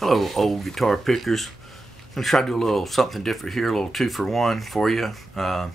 Hello, old guitar pickers. I'm going to try to do a little something different here, a little two for one for you. Uh,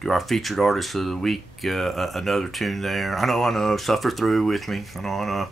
do our featured artist of the week, uh, another tune there. I know, I know, suffer through with me. I know, I know.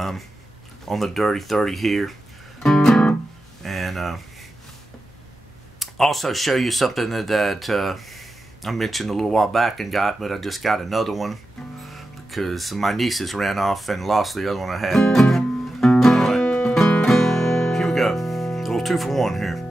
Um, on the Dirty 30 here. And uh, also show you something that, that uh, I mentioned a little while back and got, but I just got another one because my nieces ran off and lost the other one I had two for one here.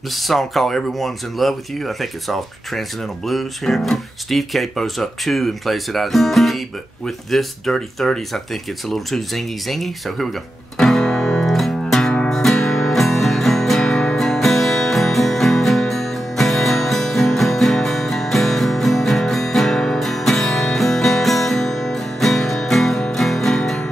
This is a song called Everyone's in Love with You. I think it's off Transcendental Blues here. Steve capo's up two and plays it out of the D, but with this Dirty 30s, I think it's a little too zingy zingy. So here we go.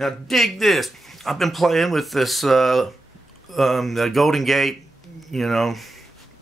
Now dig this. I've been playing with this uh, um, the Golden Gate, you know,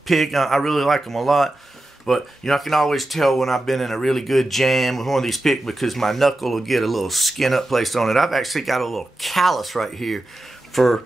pick. I, I really like them a lot. But you know, I can always tell when I've been in a really good jam with one of these picks because my knuckle will get a little skin up placed on it. I've actually got a little callus right here for,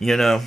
you know,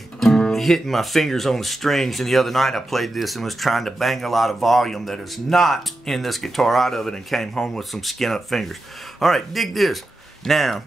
hitting my fingers on the strings. And the other night I played this and was trying to bang a lot of volume that is not in this guitar out of it and came home with some skin up fingers. All right, dig this. Now,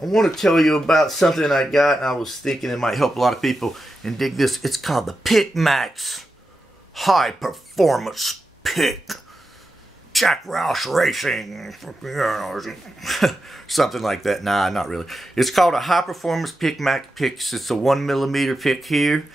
I want to tell you about something I got and I was thinking it might help a lot of people. And dig this. It's called the PykMax High Performance Pick. Jack Roush Racing, something like that. Nah, not really. It's called a high performance pick Mac picks. It's a one millimeter pick here,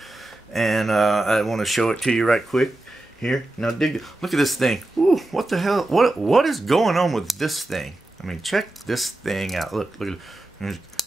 and uh, I want to show it to you right quick here. Now dig. Look at this thing. Ooh, what the hell? What what is going on with this thing? I mean, check this thing out. Look, look.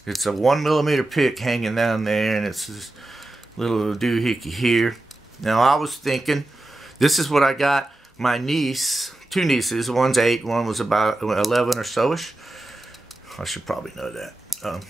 It's a one millimeter pick hanging down there, and it's this little doohickey here. Now I was thinking, this is what I got my niece two nieces. One's eight, one was about 11 or so-ish. I should probably know that. Um,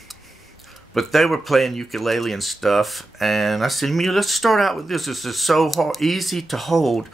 but they were playing ukulele and stuff, and I said, "Me, let's start out with this. This is so hard, easy to hold,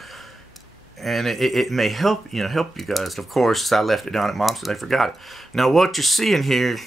and it, it, may help you know help you guys." Of course, I left it down at mom's, and they forgot it. Now, what you're seeing here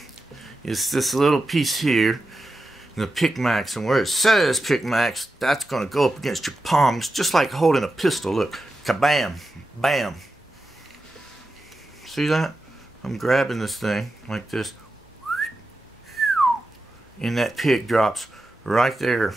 is this little piece here, the PykMax, and where it says PykMax, that's going to go up against your palms, just like holding a pistol. Look, kabam, bam, See that? I'm grabbing this thing like this. And that pick drops right there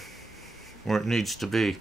where it needs to be.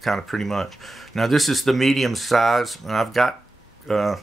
Kind of pretty much. Now this is the medium size. And I've got, uh,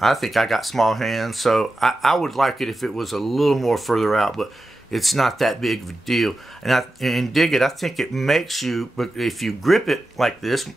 I think I got small hands. So I, I would like it if it was a little more further out. But it's not that big of a deal. And I and dig it. I think it makes you, but if you grip it like this,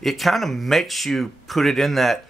it kind of makes you put it in that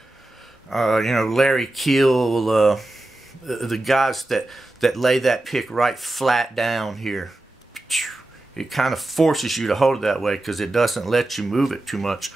uh, you know, Larry Keel, uh, the guys that, that lay that pick right flat down here. It kind of forces you to hold it that way because it doesn't let you move it too much.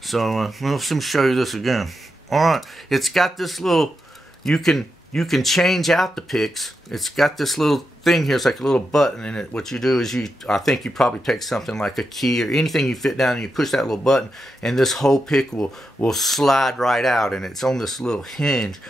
So uh, let me show you this again. All right, it's got this little, you can you can change out the picks. It's got this little thing here. It's like a little button in it. What you do is you, I think you probably take something like a key or anything you fit down and you push that little button and this whole pick will, will slide right out and it's on this little hinge.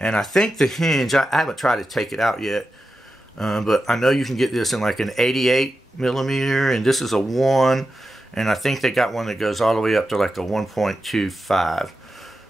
And I think the hinge, I, I haven't tried to take it out yet, uh, but I know you can get this in like an 88 millimeter and this is a one and I think they got one that goes all the way up to like a 1.25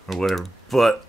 or whatever. But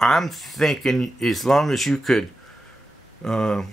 I'm thinking as long as you could uh,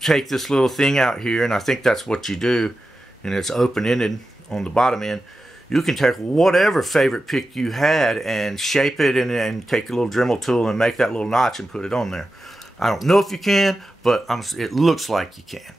take this little thing out here, and I think that's what you do, and it's open-ended on the bottom end, you can take whatever favorite pick you had and shape it and, and take a little Dremel tool and make that little notch and put it on there. I don't know if you can, but I'm, it looks like you can.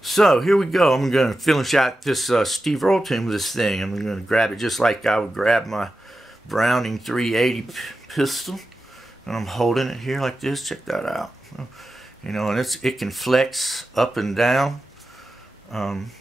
So here we go. I'm going to finish out this uh, Steve Earle tune with this thing. I'm going to grab it just like I would grab my Browning 380 pistol. And I'm holding it here like this. Check that out. You know, and it's it can flex up and down. Um,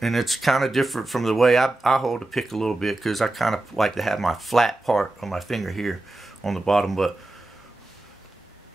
and it's kind of different from the way I, I hold the pick a little bit because I kind of like to have my flat part on my finger here on the bottom. But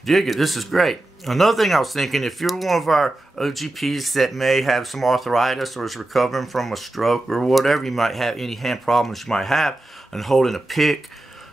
dig it. This is great. Another thing I was thinking, if you're one of our OGPs that may have some arthritis or is recovering from a stroke or whatever you might have, any hand problems you might have, and holding a pick,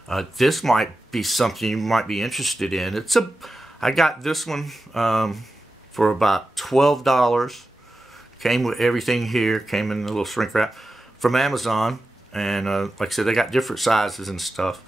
uh, this might be something you might be interested in. It's a, I got this one um, for about twelve dollars. Came with everything here. Came in a little shrink wrap from Amazon, and uh, like I said, they got different sizes and stuff.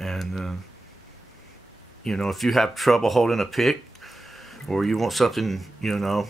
And uh, you know, if you have trouble holding a pick or you want something, you know,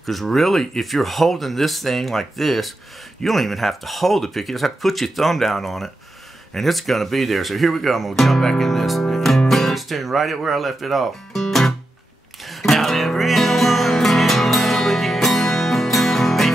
because really, if you're holding this thing like this, you don't even have to hold the pick. You just have to put your thumb down on it, and it's going to be there. So here we go. I'm going to jump back in this, this tune right at where I left it off. Now everyone's in love with you.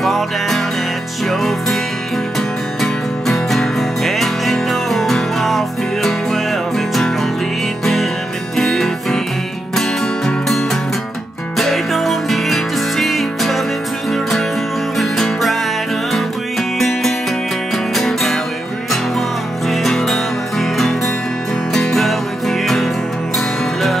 Fall down at your feet.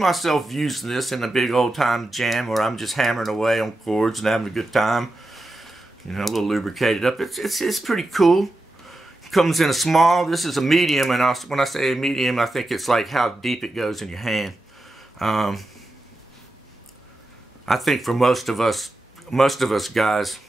Myself using this in a big old time jam where I'm just hammering away on chords and having a good time. You know, a little lubricated up. It's it's it's pretty cool. Comes in a small. This is a medium, and I, when I say a medium, I think it's like how deep it goes in your hand. Um, I think for most of us, most of us guys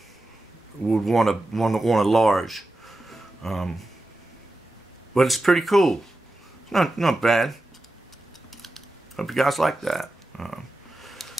would want to want want a large. Um, but it's pretty cool. Not not bad. Hope you guys like that. Um,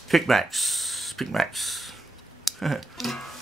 PykMax.